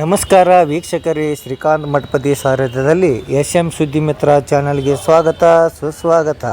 ನಮಸ್ಕಾರ ವೀಕ್ಷಕರೇ, ಶ್ರೀಕಾಂತ್ ಮಠಪತಿ ಸಾರಥ್ಯದಲ್ಲಿ ಎಸ್ ಎಂ ಸುದ್ದಿ ಮಿತ್ರ ಚಾನಲ್ಗೆ ಸ್ವಾಗತ, ಸುಸ್ವಾಗತ.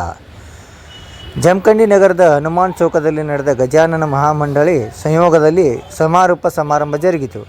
ಜಮಖಂಡಿ ನಗರದ ಹನುಮಾನ್ ಚೌಕದಲ್ಲಿ ನಡೆದ ಗಜಾನನ ಮಹಾಮಂಡಳಿ ಸಂಯೋಗದಲ್ಲಿ ಸಮಾರೋಪ ಸಮಾರಂಭ ಜರುಗಿತು.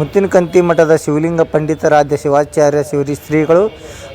ಮುತ್ತಿನಕಂತಿ ಮಠದ ಶಿವಲಿಂಗ ಪಂಡಿತರಾಧ್ಯ ಶಿವಾಚಾರ್ಯ ಶಿವರಿ ಶ್ರೀಗಳು,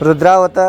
ರುದ್ರಾವತ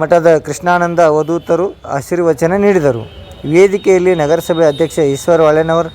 ಮಠದ ಕೃಷ್ಣಾನಂದ ಅವಧೂತರು ಆಶೀರ್ವಚನ ನೀಡಿದರು. ವೇದಿಕೆಯಲ್ಲಿ ನಗರಸಭೆ ಅಧ್ಯಕ್ಷ ಈಶ್ವರ್ ಒಳೆನವರ್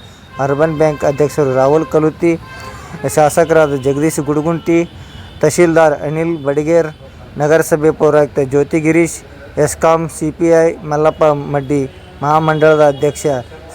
ಅರ್ಬನ್ ಬ್ಯಾಂಕ್ ಅಧ್ಯಕ್ಷರು ರಾಹುಲ್ ಕಲುತಿ ಶಾಸಕರಾದ ಜಗದೀಶ್ ಗುಡುಗುಂಟಿ, ತಹಶೀಲ್ದಾರ್ ಅನಿಲ್ ಬಡಿಗೇರ್, ನಗರಸಭೆ ಪೌರಾಯುಕ್ತ Jyoti Girish, ESCOM C P I Mallappa Maddi, ಮಹಾಮಂಡಳದ ಅಧ್ಯಕ್ಷ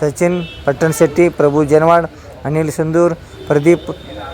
ಸಚಿನ್ ಪಟ್ಟಣಶೆಟ್ಟಿ, ಪ್ರಭು ಜನವಾಡ್, ಅನಿಲ್ ಸಂದೂರ್ ಪ್ರದೀಪ್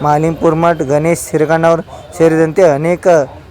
ಮಾಲಿಂಪುರ್ ಮಠ್ ಗಣೇಶ್ ಹಿರಗಣ್ಣವ್ರು ಸೇರಿದಂತೆ ಅನೇಕ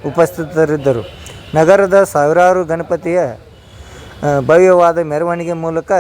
ಉಪಸ್ಥಿತರಿದ್ದರು. ನಗರದ ಸಾವಿರಾರು ಗಣಪತಿಯ ಭವ್ಯವಾದ ಮೆರವಣಿಗೆ ಮೂಲಕ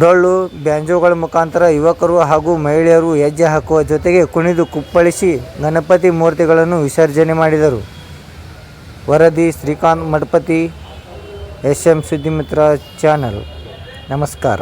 ಡೊಳ್ಳು, ಬ್ಯಾಂಜೋಗಳ ಮುಖಾಂತರ ಯುವಕರು ಹಾಗೂ ಮಹಿಳೆಯರು ಹೆಜ್ಜೆ ಹಾಕುವ ಜೊತೆಗೆ ಕುಣಿದು ಕುಪ್ಪಳಿಸಿ ಗಣಪತಿ ಮೂರ್ತಿಗಳನ್ನು ವಿಸರ್ಜನೆ ಮಾಡಿದರು. ವರದಿ, Srikanth Madapati S M Suddimitra channel. ನಮಸ್ಕಾರ.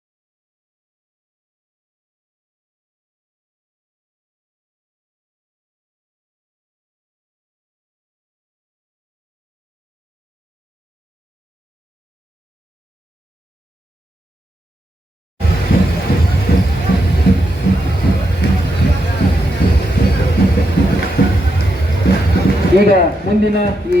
ಈಗ ಮುಂದಿನ ಈ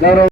ಗೌರವ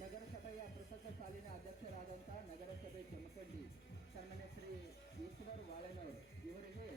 ನಗರಸಭೆಯ ಪ್ರಸಕ್ತ ಸಾಲಿನ ಅಧ್ಯಕ್ಷರಾದಂಥ ನಗರಸಭೆ ಜಮಖಂಡಿ ಸನ್ಮಾನ್ಯ ಶ್ರೀ ಈಶ್ವರ್ ವಾಳೆನವರು ಇವರಿಗೆ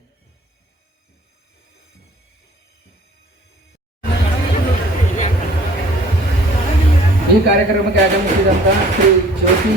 ಈ ಕಾರ್ಯಕ್ರಮಕ್ಕೆ ಆಗಮಿಸಿದಂತ ಶ್ರೀ ಜ್ಯೋತಿ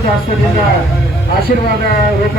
ಅಮೃತಾಸ್ತ್ರದಿಂದ ಆಶೀರ್ವಾದ ರೂಪ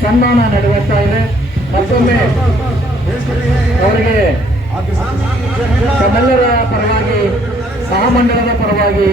ಸನ್ಮಾನ ನಡೆಯುತ್ತಾ ಇದೆ. ಮತ್ತೊಮ್ಮೆ ಅವರಿಗೆ ತಮ್ಮೆಲ್ಲರ ಪರವಾಗಿ ಮಹಾಮಂಡಲದ ಪರವಾಗಿ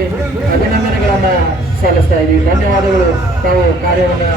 ಅಭಿನಂದನೆಗಳನ್ನು ಸಲ್ಲಿಸ್ತಾ ಇದ್ದೀವಿ ಧನ್ಯವಾದಗಳು. ತಾವು ಕಾರ್ಯವನ್ನು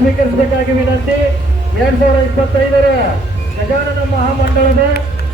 ಸ್ವೀಕರಿಸಬೇಕಾಗಿ ವಿನಂತಿ. ಎರಡ್ ಸಾವಿರ ಇಪ್ಪತ್ತೈದರ ಗಜಾನನ ಮಹಾಮಂಡಳದ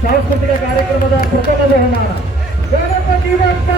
ಸಾಂಸ್ಕೃತಿಕ ಕಾರ್ಯಕ್ರಮದ ಪ್ರಥಮ ಬಹುಮಾನ. ಗಣಪತಿ ಬಪ್ಪ!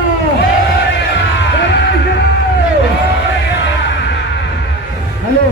ಹಲೋ.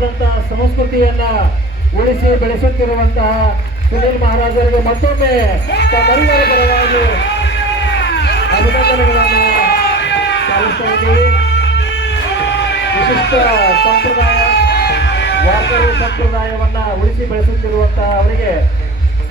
ಅದ್ಭುತವಾದಂತಹ ಸಂಸ್ಕೃತಿಯನ್ನ ಉಳಿಸಿ ಬೆಳೆಸುತ್ತಿರುವಂತಹ ಸುನೀಲ್ ಮಹಾರಾಜರಿಗೆ ಮತ್ತೊಮ್ಮೆ ಪರಿವಾರ ಪರವಾಗಿ ಅಭಿನಂದನೆಗಳನ್ನು ಸಲ್ಲಿಸ್ತಾ ಇದ್ದೀವಿ. ವಿಶಿಷ್ಟ ಸಂಪ್ರದಾಯ ವಾರ್ಕರಿ ಸಂಪ್ರದಾಯವನ್ನ ಉಳಿಸಿ ಬೆಳೆಸುತ್ತಿರುವಂತಹ ಅವರಿಗೆ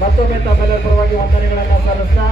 ಮತ್ತೊಮ್ಮೆ ತಮ್ಮೆಲ್ಲರ ಪರವಾಗಿ ವಂದನೆಗಳನ್ನು ಸಲ್ಲಿಸ್ತಾ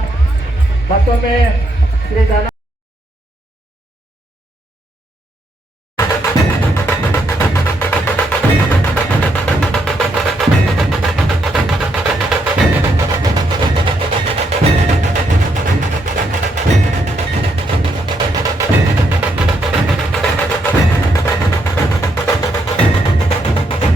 ಮತ್ತೊಮ್ಮೆ ಶ್ರೀ